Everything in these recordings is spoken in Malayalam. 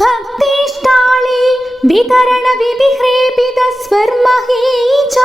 ഭക്തിഷ്ഠാളി വിതരണ വിധിഹ്രേപിത സ്വർമഹീച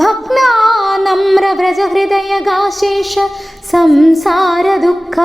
ഭഗ്നാനമ്രവ്രജഹൃദയകാശേഷ സംസാരദുഃഖ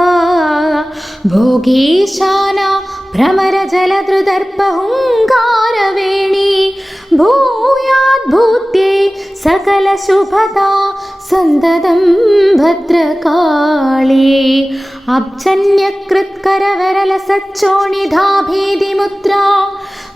ഭോഗീശാന ഭ്രമരജലധൃതർപ്പഹുങ്കാ സകല സകലശുഭതാ സന്തതം ഭദ്രകാളി. അബ്ജന്യകൃത്കരവരലസച്ചോണിധാഭേദിമുദ്ര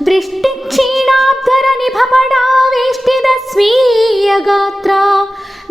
വൃഷ്ടിക്ഷീണാബ്ധരനിഭപടാവേഷ്ടിത സ്വീയഗാത്ര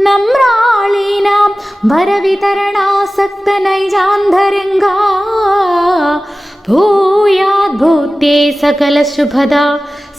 നമ്രാളീനാം വരവിതരണാസക്ത നൈജാന്ധരംഗാ നിത്യേ സകലശുഭദ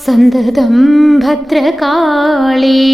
സന്തതം ഭദ്രകാളി.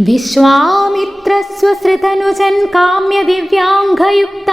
വിശ്വാമിത്രസ്വസൃതനുജൻ കാമ്യ ദിവ്യാംഗയുക്ത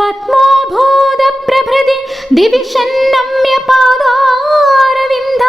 പത്മോഭൂത പ്രഭൃതി ദിവിഷന്നമ്യ പാദാരവിന്ദ.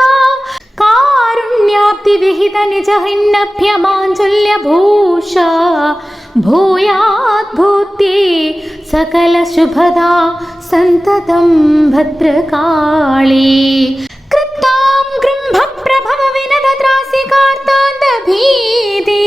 കാരുണ്യാബ്ധി വിഹിത നിജഹിന്നഭ്യമാഞ്ജുല്യഭൂഷാ. भूयाद्भूत्ये सकलशुभदा सन्ततं भद्रकाळे कृत्तां गृम्भप्रभवविनदत्रासिकार्तान्तभीति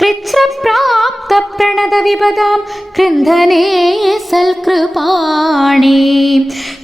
कृच्छ्रप्राप्तप्रणतविपदां कृन्धने सल्कृपाणि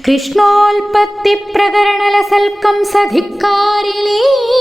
कृष्णोल्पत्तिप्रकरणलसल्कं सधिक्कारिलीला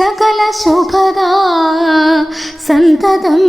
सकलशुभदा सन्ततं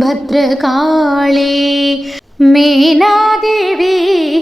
भद्रकाळे। मेनादेवी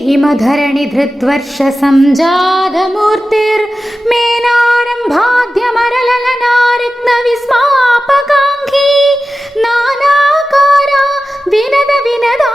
हिमधरणि धृत्वर्षसञ्जातमूर्तिर्मेनारम्भाद्यमरललनारिक्तविस्मापकाङ्क्षी नानाकारा विनद विनदा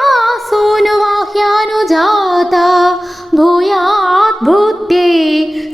सोनुवाह्यानुजाता। भूयाद्भूत्ये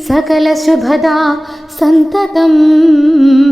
सकलशुभदा सन्ततं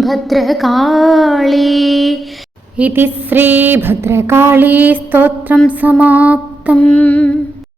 भद्रकाळी इति श्रीभद्रकाळी स्तोत्रं समाप्तम्